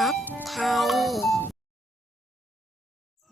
ทัดไทย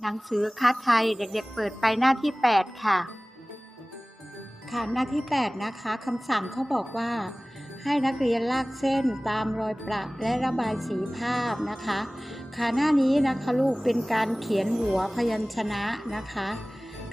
หนังสือคัดไทยเด็กๆเปิดไปหน้าที่ 8 ค่ะ ค่ะหน้าที่ 8 นะคะคำสั่งเขาบอกว่า ให้นักเรียนลากเส้นตามรอยประและระบายสีภาพนะคะ ค่ะหน้านี้นะคะลูกเป็นการเขียนหัวพยัญชนะนะคะ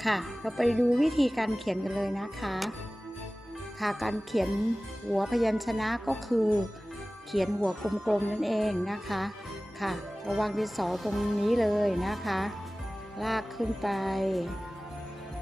ค่ะ เราไปดูวิธีการเขียนกันเลยนะคะ ค่ะการเขียนหัวพยัญชนะก็คือ เขียนหัวกลมๆนั่นเองนะคะค่ะระวางดินสอตรงนี้เลยนะคะ ลากขึ้นไป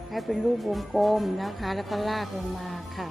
ให้เป็นรูปวงกลมนะคะ แล้วก็ลากลงมาค่ะ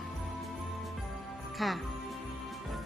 ค่ะ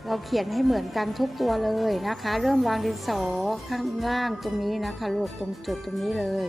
เราเขียนให้เหมือนกันทุกตัวเลยนะคะ เริ่มวางดินสอข้างล่างตรงนี้นะคะลูกตรงจุดตรงนี้เลย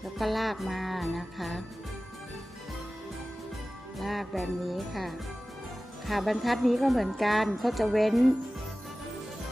แล้วก็ลากมานะคะ ลากแบบนี้ค่ะ ค่ะบรรทัดนี้ก็เหมือนกันเขาจะเว้น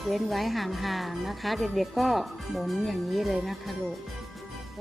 เว้นไว้ห่างๆนะคะ เด็กๆก็หมุนอย่างนี้เลยนะคะลูก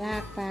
ลากไป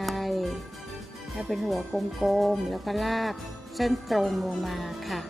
ให้เป็นหัวกลมๆแล้วก็ลากเส้นตรงลงมาค่ะ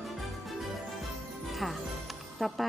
ค่ะ ต่อไป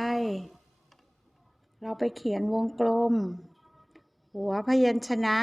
เราไปเขียนวงกลม หัวพยัญชนะ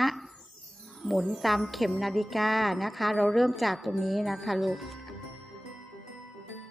หมุนตามเข็มนาฬิกานะคะ เราเริ่มจากตรงนี้นะคะลูก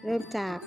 เริ่มจาก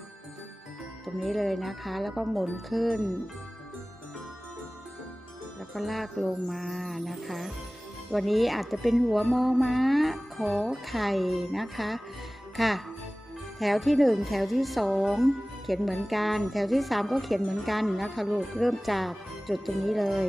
ตรงนี้เลยนะคะ แล้วก็หมุนขึ้น แล้วก็ลากลงมานะคะ วันนี้อาจจะเป็นหัวมอม้าขอไข่นะคะค่ะ แถวที่ 1 แถวที่ 2 เขียนเหมือนกัน แถวที่ 3 ก็เขียนเหมือนกันนะคะลูกเริ่มจากจุดตรงนี้เลย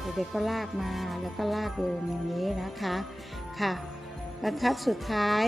เด็กๆก็ลากมาแล้วก็ลากลงอย่างนี้นะคะค่ะบรรทัดสุดท้าย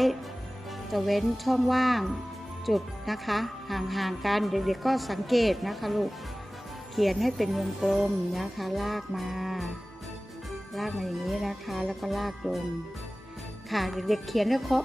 จะเว้นช่องว่าง จุดนะคะ ห่างๆกันเด็กๆก็สังเกตนะคะลูกเขียนให้เป็นวงกลมนะคะ ลากมา ลากมาอย่างนี้นะคะ แล้วก็ลากลงค่ะเด็กๆเขียนให้ครบ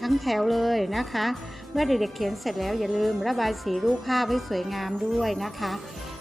ทั้งแถวเลยนะคะ เมื่อเด็กๆเขียนเสร็จแล้วอย่าลืมระบายสีรูปภาพให้สวยงามด้วยนะคะ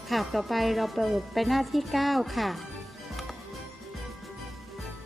ค่ะต่อไปเราเปิดไปหน้าที่ 9 ค่ะ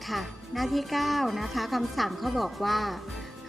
ค่ะ หน้าที่ 9 นะคะคำสั่งเขาบอกว่า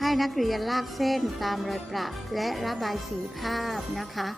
ให้นักเรียนลากเส้นตามรอยประและระบายสีภาพนะคะ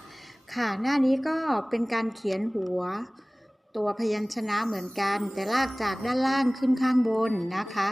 ค่ะหน้านี้ก็เป็นการเขียนหัว ตัวพยัญชนะเหมือนกัน แต่ลากจากด้านล่างขึ้นข้างบนนะคะ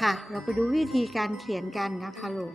ค่ะ เราไปดูวิธีการเขียนกันนะคะลูก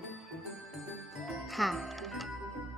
ค่ะ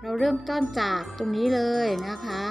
เราเริ่มต้นจากตรงนี้เลยนะคะ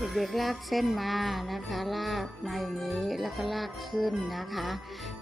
เด็กๆลากเส้นมานะคะ ลากมาอย่างนี้แล้วก็ลากขึ้นนะคะ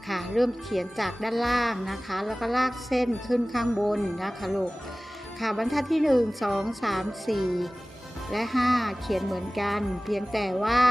ค่ะเริ่มเขียนจากด้านล่างนะคะ แล้วก็ลากเส้นขึ้นข้างบนนะคะลูกค่ะบรรทัดที่ 1 2 3 4 และ 5 เขียนเหมือนกัน เพียงแต่ว่า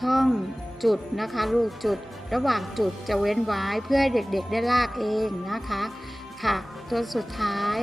ช่องจุดนะคะลูกจุดระหว่างจุดจะเว้นไว้เพื่อให้เด็กๆได้ลากเองนะคะค่ะตัวสุดท้าย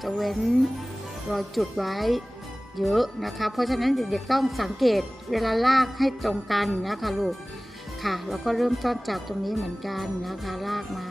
จะเว้นรอยจุดไว้ เยอะนะคะ เพราะฉะนั้นเด็กๆต้องสังเกตเวลาลากให้ตรงกันนะคะลูกค่ะแล้วก็เริ่มต้นจากตรงนี้เหมือนกันนะคะลากมา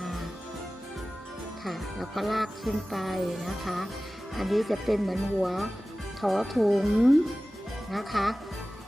ค่ะแล้วก็ลากขึ้นไปนะคะ อันนี้จะเป็นเหมือนหัวถอถุงนะคะ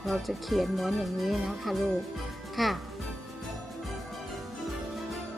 เราจะเขียนม้วนอย่างนี้นะคะลูกค่ะ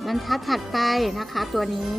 บรรทัดถัดไปนะคะตัวนี้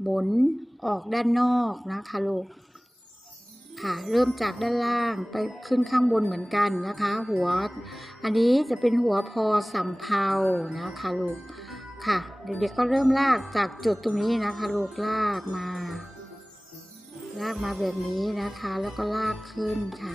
หมุนออกด้านนอกนะคะลูก เริ่มจากด้านล่างไปขึ้นข้างบนเหมือนกันนะคะ หัว อันนี้จะเป็นหัวพอสำเภานะคะลูกค่ะเด็กๆก็เริ่มลากจากจุดตรงนี้นะคะลูกลากมา ลากมาแบบนี้นะคะ แล้วก็ลากขึ้นค่ะ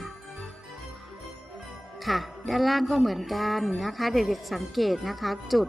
ค่ะ ด้านล่างก็เหมือนกันนะคะ เด็กๆสังเกตนะคะ จุด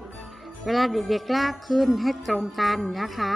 เวลาเด็กๆลากขึ้นให้ตรงกันนะคะ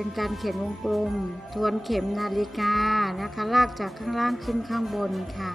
เป็นการเขียนวงกลม ทวนเข็มนาฬิกานะคะ ลากจากข้างล่างขึ้นข้างบนค่ะ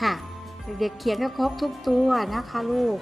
ค่ะ เด็กๆเขียนให้ครบทุกตัวนะคะลูก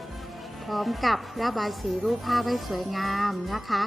พร้อมกับระบายสีรูปภาพให้สวยงามนะคะ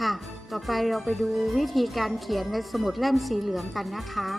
ค่ะ ต่อไปเราไปดูวิธีการเขียนในสมุดเล่มสีเหลืองกันนะคะ